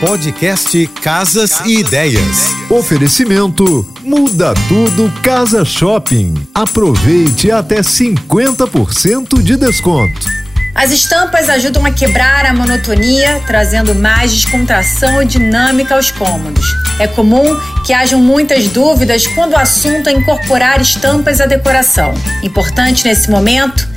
Podcast Casas e Ideias. Oferecimento Muda Tudo Casa Shopping. Aproveite até 50% de desconto. As estampas ajudam a quebrar a monotonia, trazendo mais descontração e dinâmica aos cômodos. É comum que hajam muitas dúvidas quando o assunto é incorporar estampas à decoração. Importante nesse momento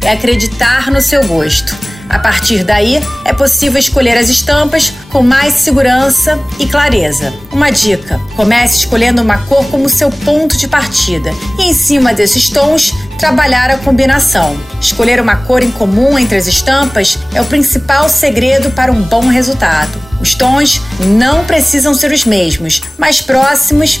é acreditar no seu gosto. A partir daí, é possível escolher as estampas com mais segurança e clareza. Uma dica: comece escolhendo uma cor como seu ponto de partida e, em cima desses tons, trabalhar a combinação. Escolher uma cor em comum entre as estampas é o principal segredo para um bom resultado. Os tons não precisam ser os mesmos, mas próximos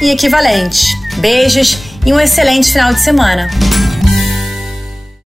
e equivalentes. Beijos e um excelente final de semana.